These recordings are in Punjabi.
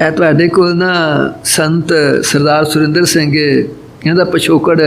ਇਹ ਤੁਹਾਡੇ ਕੋਲ ਨਾ ਸੰਤ ਸਰਦਾਰ ਸੁਰਿੰਦਰ ਸਿੰਘ ਕਹਿੰਦਾ ਪਛੋਕੜ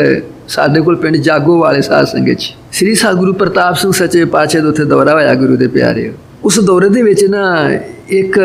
ਸਾਡੇ ਕੋਲ ਪਿੰਡ ਜਾਗੋ ਵਾਲੇ ਸਾਧ ਸੰਗਤ ਚ ਸ੍ਰੀ ਸਾਗੁਰੂ ਪ੍ਰਤਾਪ ਸਿੰਘ ਸੱਚੇ ਪਾਤਸ਼ਾਹ ਦੇ ਉੱਥੇ ਦੌਰਾ ਹੋਇਆ ਗੁਰੂ ਦੇ ਪਿਆਰੇ। ਉਸ ਦੌਰੇ ਦੇ ਵਿੱਚ ਨਾ ਇੱਕ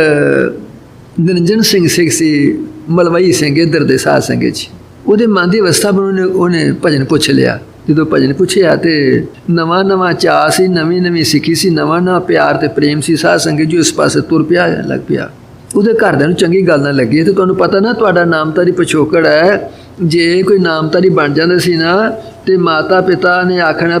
ਨਿਰੰਜਨ ਸਿੰਘ ਸਿੱਖ ਸੀ ਮਲਵਈ ਸਿੰਘ, ਇੱਧਰ ਦੇ ਸਾਧ ਸੰਗਤ ਚ ਉਹਦੇ ਮਨ ਦੀ ਅਵਸਥਾ ਪਰ ਉਹਨੇ ਉਹਨੇ ਭਜਨ ਪੁੱਛ ਲਿਆ। ਜਦੋਂ ਭਜਨ ਪੁੱਛਿਆ ਤੇ ਨਵਾਂ ਨਵਾਂ ਚਾਅ ਸੀ, ਨਵੀਂ ਨਵੀਂ ਸਿੱਖੀ ਸੀ, ਨਵਾਂ ਨਵਾਂ ਪਿਆਰ ਤੇ ਪ੍ਰੇਮ ਸੀ, ਸਾਧ ਸੰਗਤ ਜੋ ਇਸ ਪਾਸੇ ਤੁਰ ਪਿਆ, ਲੱਗ ਪਿਆ। ਉਹਦੇ ਘਰਦਿਆਂ ਨੂੰ ਚੰਗੀ ਗੱਲ ਨਾ ਲੱਗੀ। ਤੇ ਤੁਹਾਨੂੰ ਪਤਾ ਨਾ, ਤੁਹਾਡਾ ਨਾਮਤਾਰੀ ਪਿਛੋਕੜ ਹੈ। ਜੇ ਕੋਈ ਨਾਮਤਾਰੀ ਬਣ ਜਾਂਦਾ ਸੀ ਨਾ, ਤੇ ਮਾਤਾ ਪਿਤਾ ਨੇ ਆਖਣਾ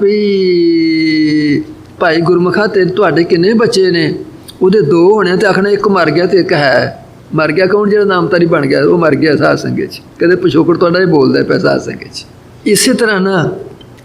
ਵੀ, ਭਾਈ ਗੁਰਮੁਖਾ ਤੇ ਤੁਹਾਡੇ ਕਿੰਨੇ ਬੱਚੇ ਨੇ? ਉਹਦੇ ਦੋ ਹੋਣੇ ਤੇ ਆਖਣਾ ਇੱਕ ਮਰ ਗਿਆ ਤੇ ਇੱਕ ਹੈ। ਮਰ ਗਿਆ ਕੌਣ? ਜਿਹੜਾ ਨਾਮਤਾਰੀ ਬਣ ਗਿਆ, ਉਹ ਮਰ ਗਿਆ ਸਾਧ ਸੰਗਤ ਚ। ਕਦੇ ਪਿਛੋਕੜ ਤੁਹਾਡਾ ਹੀ ਬੋਲਦਾ ਪਿਆ ਸਾਧ ਸੰਗਤ ਚ। ਇਸੇ ਤਰ੍ਹਾਂ ਨਾ,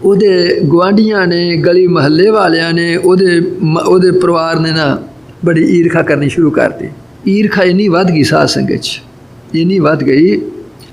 ਉਹਦੇ ਗਵਾਂਢੀਆਂ ਨੇ, ਗਲੀ ਮਹੱਲੇ ਵਾਲਿਆਂ ਨੇ, ਉਹਦੇ ਮ- ਉਹਦੇ ਪਰਿਵਾਰ ਨੇ ਨਾ, ਬੜੀ ਈਰਖਾ ਕਰਨੀ ਸ਼ੁਰੂ ਕਰਤੀ। ਈਰਖਾ ਇੰਨੀ ਵੱਧ ਗਈ ਸਾਧ ਸੰਗਤ ਚ। ਇੰਨੀ ਵੱਧ ਗਈ।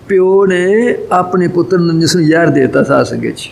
ਪਿਓ ਨੇ ਆਪਣੇ ਪੁੱਤਰ ਨੂੰ ਜਿਸ ਨੂੰ ਯਾਰ ਦੇਤਾ ਸਾਧ ਸੰਗਤ ਚ।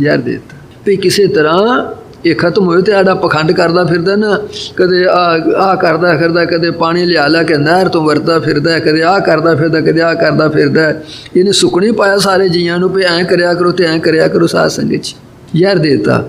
ਯਾਰ ਦੇਤਾ। ਵੀ ਕਿਸੇ ਤਰ੍ਹਾਂ ਇਹ ਖਤਮ ਹੋਏ ਤੇ ਆੜਾ ਪਖੰਡ ਕਰਦਾ ਫਿਰਦਾ ਨਾ, ਕਦੇ ਆ ਆ ਕਰਦਾ ਫਿਰਦਾ, ਕਦੇ ਪਾਣੀ ਲਿਆ ਲਿਆ ਕੇ ਨਹਿਰ ਤੋਂ ਵਰਦਾ ਫਿਰਦਾ, ਕਦੇ ਆ ਕਰਦਾ ਫਿਰਦਾ, ਕਦੇ ਆ ਕਰਦਾ ਫਿਰਦਾ। ਇਹਨੇ ਸੁਕਣੀ ਪਾਇਆ ਸਾਰੇ ਜੀਆਂ ਨੂੰ ਵੀ ਐਂ ਕਰਿਆ ਕਰੋ ਤੇ ਐਂ ਕਰਿਆ ਕਰੋ ਸਾਧ ਸੰਗਤ ਚ। ਯਾਰ ਦੇਤਾ।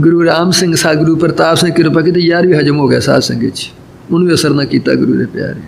ਗੁਰੂ ਰਾਮ ਸਿੰਘ ਸਾਹਿਬ ਪ੍ਰਤਾਪ ਸਿੰਘ ਕਿਰਪਾ ਕੀਤੀ ਯਾਰ ਵੀ ਹਜਮ ਹੋ ਗਿਆ ਸਾਧ ਸੰਗਤ ਚ। ਉਹਨੂੰ ਵੀ ਅਸਰ ਨਾ ਕੀਤਾ ਗੁਰੂ ਦੇ ਪਿਆਰੇ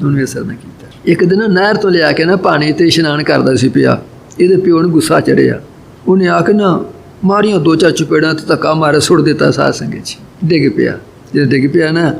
ਉਹਨੂੰ ਵੀ ਅਸਰ ਨਾ ਕੀਤਾ। ਇੱਕ ਦਿਨ ਨਹਿਰ ਤੋਂ ਲਿਆ ਕੇ ਨਾ ਪਾਣੀ ਤੇ ਇਸ਼ਨਾਨ ਕਰਦਾ ਸੀ ਪਿਆ। ਇਹਦੇ ਪਿਓ ਨੂੰ ਗੁੱਸਾ ਚੜਿਆ ਉਹਨੇ ਆ ਕੇ ਨਾ ਮਾਰੀਆਂ ਦੋ ਚਾਰ ਚਪੇੜਾਂ ਤੇ ਧੱਕਾ ਮਾਰੇ ਸੁੱਟ ਦਿੱਤਾ ਸਾਧ ਸੰਗਤ ਚ। ਡਿੱਗ ਪਿਆ। ਜੇ ਡਿੱਗ ਪਿਆ ਨਾ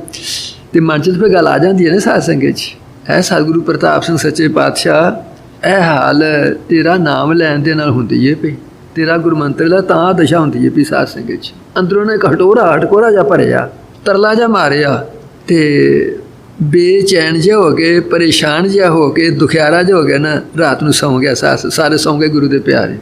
ਤੇ ਮਨ ਚ ਤੇ ਗੱਲ ਆ ਜਾਂਦੀ ਹੈ ਨਾ ਸਾਧ ਸੰਗਤ ਚ। ਐ ਸਤਿਗੁਰੂ ਪ੍ਰਤਾਪ ਸਿੰਘ ਸੱਚੇ ਪਾਤਸ਼ਾਹ ਇਹ ਹਾਲ ਤੇਰਾ ਨਾਮ ਲੈਣ ਦੇ ਨਾਲ ਹੁੰਦੀ ਏ ਪਈ। ਤੇਰਾ ਗੁਰਮੰਤਰ ਦਾ ਤਾਂ ਦਸ਼ਾ ਹੁੰਦੀ ਏ ਪਈ ਸਾਧ ਸੰਗਤ ਚ। ਅੰਦਰੋਂ ਨੇ ਘਟੋਰਾ ਹਟਕੋਰਾ ਜਾ ਭਰਿਆ, ਤਰਲਾ ਜਾ ਮਾਰਿਆ। ਤੇ ਬੇਚੈਨ ਜਿਹਾ ਹੋ ਕੇ, ਪਰੇਸ਼ਾਨ ਜਿਹਾ ਹੋ ਕੇ, ਦੁਖਿਆਰਾ ਜਿਹਾ ਹੋ ਗਿਆ ਨਾ, ਰਾਤ ਨੂੰ ਸੌਂ ਗਿਆ ਸਾਸ, ਸਾਰੇ ਸੌਂ ਗਏ ਗੁਰੂ ਦੇ ਪਿਆਰੇ।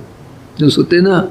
ਜਦੋਂ ਸੁੱਤੇ ਨਾ,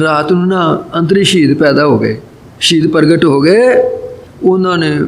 ਰਾਤ ਨੂੰ ਨਾ ਅੰਦਰੀ ਸ਼ਹੀਦ ਪੈਦਾ ਹੋ ਗਏ। ਸ਼ਹੀਦ ਪ੍ਰਗਟ ਹੋ ਗਏ। ਉਹਨਾਂ ਨੇ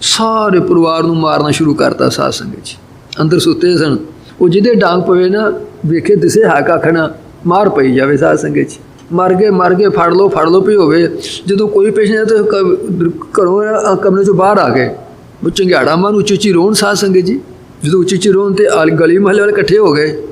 ਸਾਰੇ ਪਰਿਵਾਰ ਨੂੰ ਮਾਰਨਾ ਸ਼ੁਰੂ ਕਰਤਾ ਸਾਧ ਸੰਗਤ ਚ। ਅੰਦਰ ਸੁੱਤੇ ਸਨ। ਉਹ ਜਿਹਦੇ ਡਾਂਗ ਪਵੇ ਨਾ, ਵੇਖੇ ਦਿਸੇ ਹਾਕ ਆਖਣਾ, ਮਾਰ ਪਈ ਜਾਵੇ ਸਾਧ ਸੰਗਤ ਚ। ਮਰ ਗਏ ਮਰ ਗਏ, ਫੜ ਲਓ ਫੜ ਲਓ ਪਈ ਹੋਵੇ। ਜਦੋਂ ਕੋਈ ਪੇਸ਼ੈਂਟ ਤੇ ਕ- ਘਰੋਂ ਕਮਰੇ ਚੋਂ ਬਾਹਰ ਆ ਗਏ। ਉਹ ਚੰਗਿਆੜਾ ਮਨ ਉੱਚੀ ਉੱਚੀ ਰੋਣ ਸਾਧ ਸੰਗਤ ਜੀ। ਜਦੋਂ ਉੱਚੀ ਉੱਚੀ ਰੋਣ ਤੇ ਆਲ ਗਲੀ ਮਹੱਲੇ ਵਾਲੇ ਇਕੱਠੇ ਹੋ ਗਏ।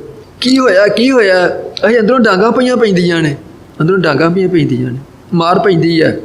ਕੀ ਹੋਇਆ ਕੀ ਹੋਇਆ? ਅਸੀਂ ਅੰਦਰੋਂ ਡਾਂਗਾ ਪਈਆਂ ਪੈਂਦੀਆਂ ਨੇ। ਅੰਦਰੋਂ ਡਾਂਗਾ ਪਈਆਂ ਪੈਂਦੀਆਂ ਨੇ। ਮਾਰ ਪੈਂਦੀ ਹੈ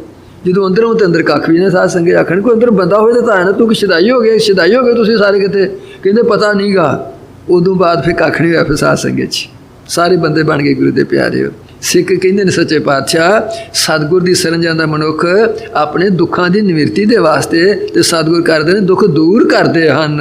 ਜਦੋਂ ਅੰਦਰੋਂ ਤੇ ਅੰਦਰ ਕੱਖ ਵੀ ਨਾ ਸਾਧ ਸੰਗਤ ਆਖਣ, ਕੋਈ ਅੰਦਰ ਬੰਦਾ ਹੋਵੇ ਤਾਂ ਤਾਂ ਨਾ, ਤੂੰ ਕਿ ਸ਼ਦਾਈ ਹੋ ਗਏ, ਸ਼ਦਾਈ ਹੋ ਗਏ ਤੁਸੀਂ ਸਾਰੇ ਕਿਤੇ? ਕਹਿੰਦੇ ਪਤਾ ਨਹੀਂਗਾ ਉਦੋਂ ਬਾਅਦ ਫਿਰ ਕੱਖ ਨਹੀਂ ਹੋਇਆ ਫਿਰ ਸਾਧ ਸੰਗਤ 'ਚ ਸਾਰੇ ਬੰਦੇ ਬਣ ਗਏ ਗੁਰੂ ਦੇ ਪਿਆਰੇ। ਸਿੱਖ ਕਹਿੰਦੇ ਨੇ ਸੱਚੇ ਪਾਤਸ਼ਾਹ, ਸਤਿਗੁਰ ਦੀ ਸ਼ਰਨ ਜਾਂਦਾ ਮਨੁੱਖ ਆਪਣੇ ਦੁੱਖਾਂ ਦੀ ਨਿਵਰਤੀ ਦੇ ਵਾਸਤੇ ਤੇ ਸਤਿਗੁਰ ਕਰਦੇ ਨੇ, ਦੁੱਖ ਦੂਰ ਕਰਦੇ ਹਨ।